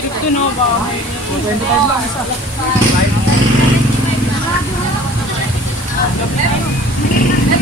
Dun, no? May... 25 lang isa. Paranak Falls. Tingin muna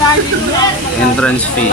tayo dito. Entrance fee.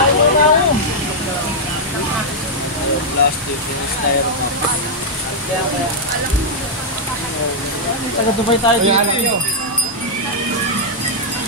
Taga Dubai tayo dito.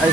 Ay,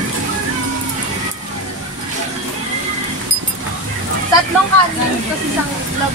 Tatlong kanin, tapos isang itlog.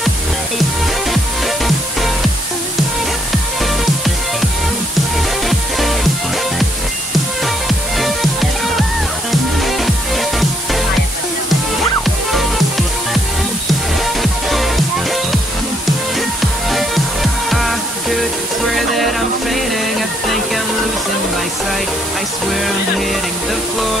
I swear I'm hitting the floor.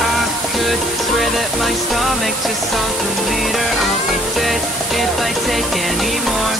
I could swear that my stomach just sunk a meter. I'll be dead if I take any more.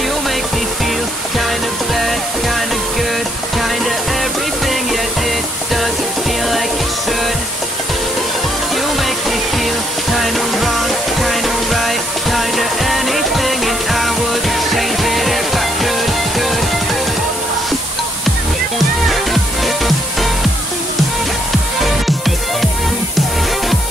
You make me feel kind of bad, kind of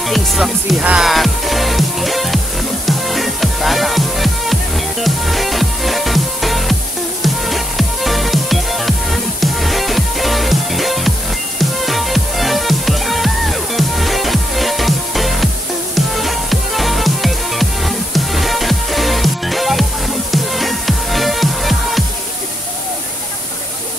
aking saksihan